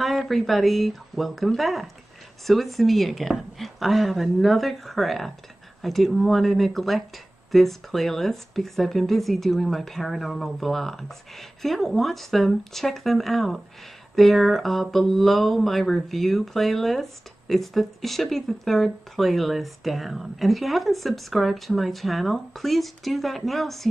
Hi everybody, welcome back. So it's me again. I have another craft. I didn't want to neglect this playlist because I've been busy doing my paranormal vlogs. If you haven't watched them, check them out. They're uh, below my review playlist. It's the it should be the third playlist down. And if you haven't subscribed to my channel, please do that now so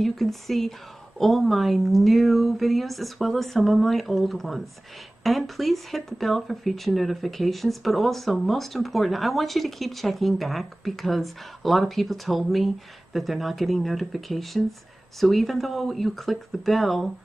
you can see all my new videos as well as some of my old ones. And please hit the bell for future notifications, but also most important, I want you to keep checking back because a lot of people told me that they're not getting notifications. So even though you click the bell,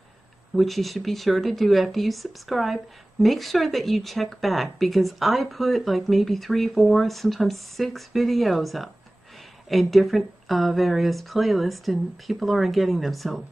which you should be sure to do after you subscribe, make sure that you check back because I put like maybe three, four, sometimes six videos up in different uh, various playlists and people aren't getting them. So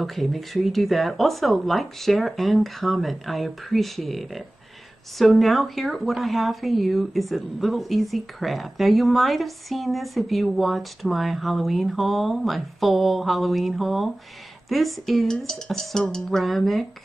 Okay, make sure you do that. Also, like, share, and comment. I appreciate it. So now here, what I have for you is a little easy craft. Now you might have seen this if you watched my Halloween haul, my fall Halloween haul. This is a ceramic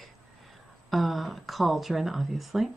uh, cauldron, obviously.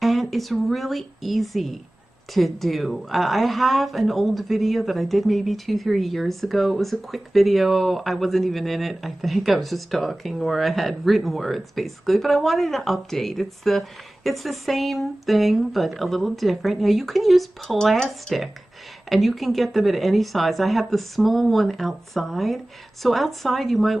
And it's really easy to do. Uh, I have an old video that I did maybe two, three years ago. It was a quick video. I wasn't even in it. I think I was just talking or I had written words basically, but I wanted to update. It's the, it's the same thing, but a little different. Now you can use plastic and you can get them at any size. I have the small one outside. So outside you might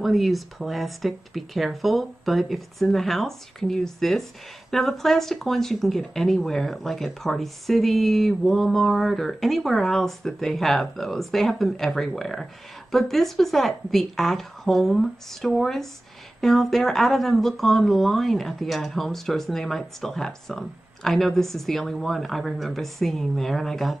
want to use plastic to be careful, but if it's in the house, you can use this. Now the plastic ones you can get anywhere, like at Party City, Walmart, or anywhere else that they have those. They have them everywhere. But this was at the at-home stores. Now if they're out of them, look online at the at-home stores and they might still have some. I know this is the only one I remember seeing there, and I got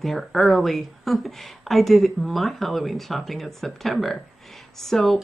there early. I did my Halloween shopping in September. So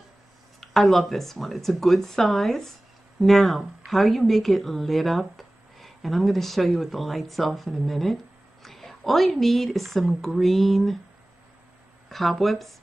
I love this one. It's a good size. Now, how you make it lit up, and I'm going to show you with the lights off in a minute. All you need is some green cobwebs.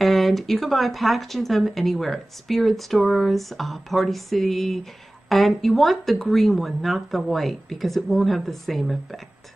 And you can buy a package of them anywhere at spirit stores, uh, Party City, and you want the green one, not the white, because it won't have the same effect.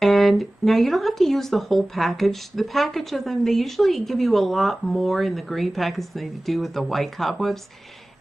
And now you don't have to use the whole package. The package of them, they usually give you a lot more in the green package than they do with the white cobwebs.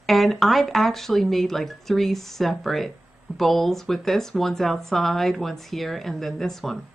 And I've actually made like three separate bowls with this. One's outside, one's here, and then this one.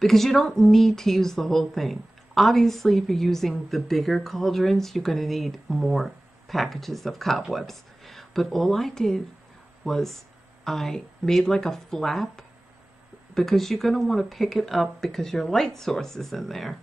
Because you don't need to use the whole thing. Obviously, if you're using the bigger cauldrons, you're going to need more packages of cobwebs. But all I did was I made like a flap because you're going to want to pick it up because your light source is in there.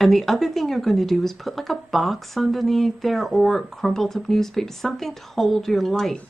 And the other thing you're going to do is put like a box underneath there or crumpled up newspaper, something to hold your light.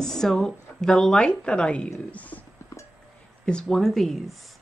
So the light that I use is one of these.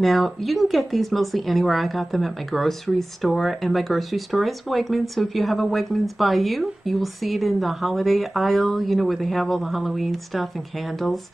Now, you can get these mostly anywhere. I got them at my grocery store, and my grocery store is Wegmans. So if you have a Wegmans by you, you will see it in the holiday aisle, you know, where they have all the Halloween stuff and candles.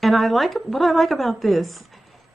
And I like what I like about this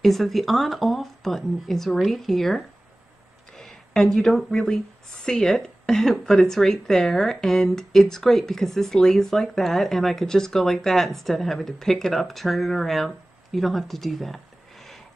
is that the on off button is right here and you don't really see it but it's right there and it's great because this lays like that and I could just go like that instead of having to pick it up turn it around you don't have to do that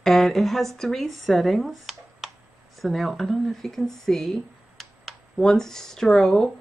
and it has three settings so now I don't know if you can see one's strobe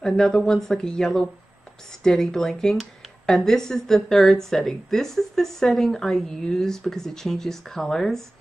another one's like a yellow steady blinking and this is the third setting. This is the setting I use because it changes colors.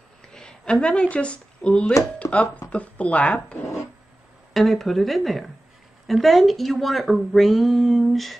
And then I just lift up the flap and I put it in there. And then you want to arrange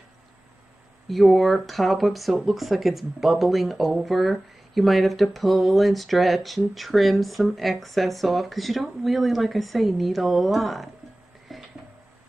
your cobweb so it looks like it's bubbling over. You might have to pull and stretch and trim some excess off because you don't really, like I say, need a lot.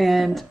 And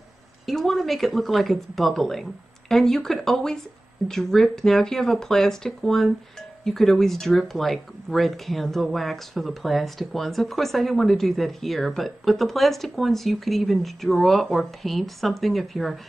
you want to make it look like it's bubbling. And you could always drip. Now, if you have a plastic one, you could always drip like red candle wax for the plastic ones. Of course, I didn't want to do that here, but with the plastic ones, you could even draw or paint something if you're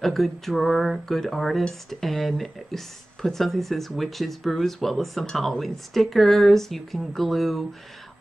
a good drawer, good artist, and put something that says Witch's Brew as well as some Halloween stickers. You can glue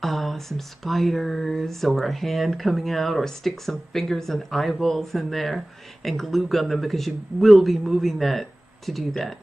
uh, some spiders or a hand coming out or stick some fingers and eyeballs in there and glue gun them because you will be moving that to do that.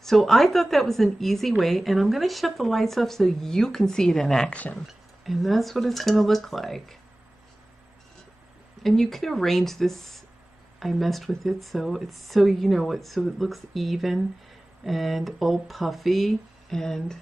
So I thought that was an easy way and I'm going to shut the lights off so you can see it in action. And that's what it's going to look like. And you can arrange this. I messed with it so it's so you know it so it looks even and all puffy and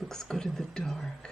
looks good in the dark.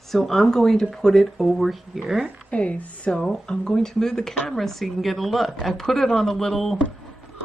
So I'm going to put it over here. Okay, so I'm going to move the camera so you can get a look. I put it on a little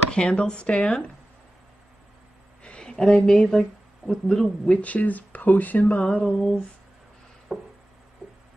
candle stand. And I made like with little witches potion bottles.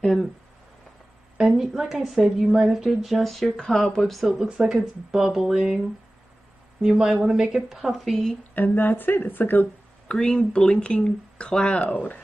And and like I said, you might have to adjust your cobweb so it looks like it's bubbling. You might want to make it puffy, and that's it. It's like a green blinking cloud.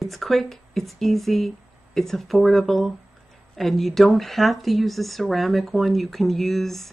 It's quick, it's easy, it's affordable, and you don't have to use a ceramic one. You can use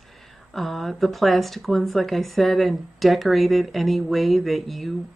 uh, the plastic ones, like I said, and decorate it any way that you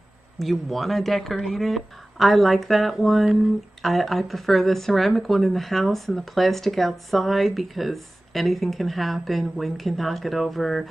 you want to decorate it. I like that one. I, I prefer the ceramic one in the house and the plastic outside because anything can happen, wind can knock it over,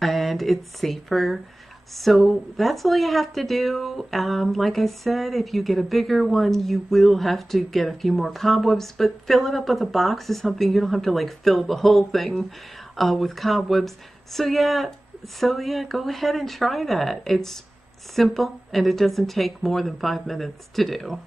and it's safer. So that's all you have to do. Um, like I said, if you get a bigger one, you will have to get a few more cobwebs, but fill it up with a box or something. You don't have to like fill the whole thing uh, with cobwebs. So yeah, so yeah, go ahead and try that. It's simple and it doesn't take more than five minutes to do.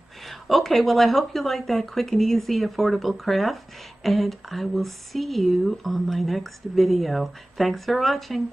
Okay, well I hope you like that quick and easy affordable craft and I will see you on my next video. Thanks for watching.